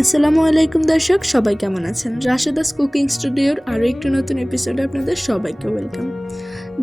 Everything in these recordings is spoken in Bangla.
আসসালামু আলাইকুম দর্শক, সবাই কেমন আছেন? রাশেদাস কুকিং স্টুডিওর আরও একটি নতুন এপিসোডে আপনাদের সবাইকে ওয়েলকাম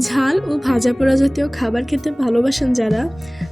ঝাল ও ভাজা পোড়া জাতীয় খাবার খেতে ভালোবাসেন যারা,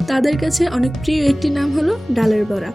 তাদের কাছে অনেক প্রিয় একটি নাম হলো ডালের বড়া।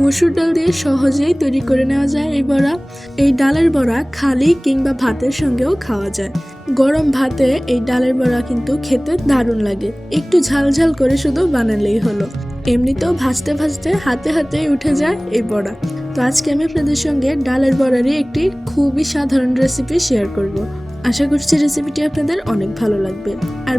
মসুর ডাল দিয়ে সহজেই তৈরি করে নেওয়া যায় এই বড়া। এই ডালের বড়া খালি কিংবা ভাতের সঙ্গেও খাওয়া যায়। গরম ভাতে এই ডালের বড়া কিন্তু খেতে দারুণ লাগে। একটু ঝাল ঝাল করে শুধু বানালেই হলো। এমনিতেও ভাজতে ভাজতে হাতে হাতে উঠে যায় এই বড়া। তো আজকে আমি আপনাদের সঙ্গে ডালের বড়ারই একটি খুবই সাধারণ রেসিপি শেয়ার করব। আশা করছি রেসিপিটি আপনাদের অনেক ভালো লাগবে। আর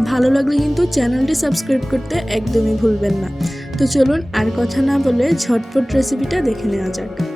ভালো লাগলে কিন্তু চ্যানেলটি সাবস্ক্রাইব করতে একদমই ভুলবেন না। তো চলুন আর কথা না বলে ঝটপট রেসিপিটা দেখে নেওয়া যাক।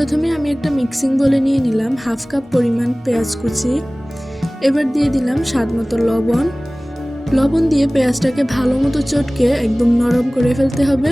প্রথমে আমি একটা মিক্সিং বলে নিয়ে নিলাম হাফ কাপ পরিমাণ পেঁয়াজ কুচি। এবার দিয়ে দিলাম স্বাদ মতো লবণ। লবণ দিয়ে পেঁয়াজটাকে ভালো মতো চটকে একদম নরম করে ফেলতে হবে।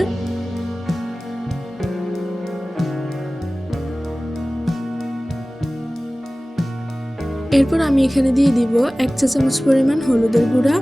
এরপর আমি এখানে দিয়ে দিব এক চা চামচ পরিমাণ হলুদের গুঁড়া।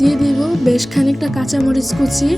দিয়ে দিব বেশ খানিকটা কাঁচামরিচ কুচি।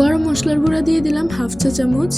গরম মশলার গুঁড়া দিয়ে দিলাম হাফ চা চামচ।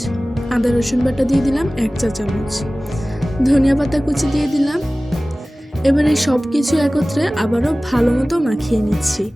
আদা রসুন বাটা দিয়ে দিলাম এক চা চামচ। ধনিয়া পাতা কুচি দিয়ে দিলাম। এবার এই সব কিছু একত্রে আবারও ভালো মতো মাখিয়ে নিচ্ছি।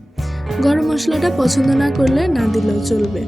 গরম মশলাটা পছন্দ না করলে না দিলেও চলবে।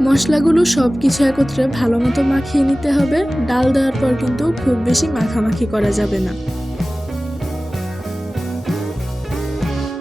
মশলাগুলো সব কিছু একত্রে ভালো মতো মাখিয়ে নিতে হবে। ডাল দেওয়ার পর কিন্তু খুব বেশি মাখামাখি করা যাবে না।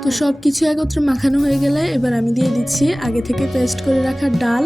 তো সব কিছু একত্রে মাখানো হয়ে গেলে এবার আমি দিয়ে দিচ্ছি আগে থেকে পেস্ট করে রাখা ডাল।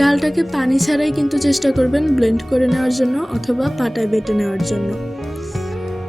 ডালটাকে পানি ছাড়াই কিন্তু চেষ্টা করবেন ব্লেন্ড করে নেওয়ার জন্য অথবা পাটায় বেটে নেওয়ার জন্য।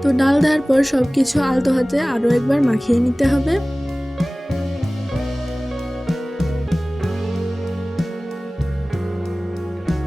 তো ডাল দেওয়ার পর সব কিছু আলতো হাতে আরও একবার মাখিয়ে নিতে হবে।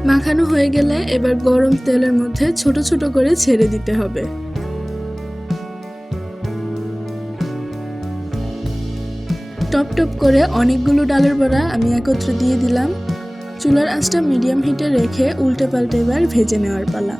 মাখানো হয়ে গেলে এবার গরম তেলের মধ্যে ছোট ছোট করে ছেড়ে দিতে হবে। টপ টপ করে অনেকগুলো ডালের বড়া আমি একত্রে দিয়ে দিলাম। চুলার আঁচটা মিডিয়াম হিটে রেখে উল্টে পাল্টে এবার ভেজে নেওয়ার পালা।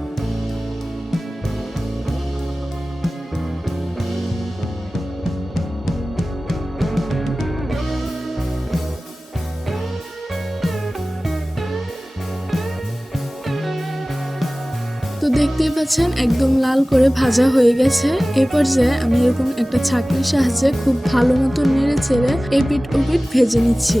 তো দেখতেই পাচ্ছেন, একদম লাল করে ভাজা হয়ে গেছে। এই পর্যায়ে আমি এরকম একটা ছাঁকনির সাহায্যে খুব ভালো মতো নেড়ে চেড়ে এপিট ওপিট ভেজে নিচ্ছি।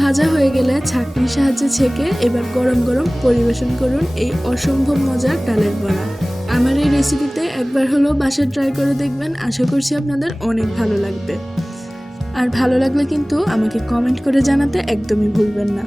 ভাজা হয়ে গেলে ছাঁকনির সাহায্যে ছেঁকে এবার গরম গরম পরিবেশন করুন এই অসম্ভব মজার ডালের বড়া। আমার এই রেসিপিতে একবার হলেও বাসায় ট্রাই করে দেখবেন, আশা করছি আপনাদের অনেক ভালো লাগবে। আর ভালো লাগলে কিন্তু আমাকে কমেন্ট করে জানাতে একদমই ভুলবেন না।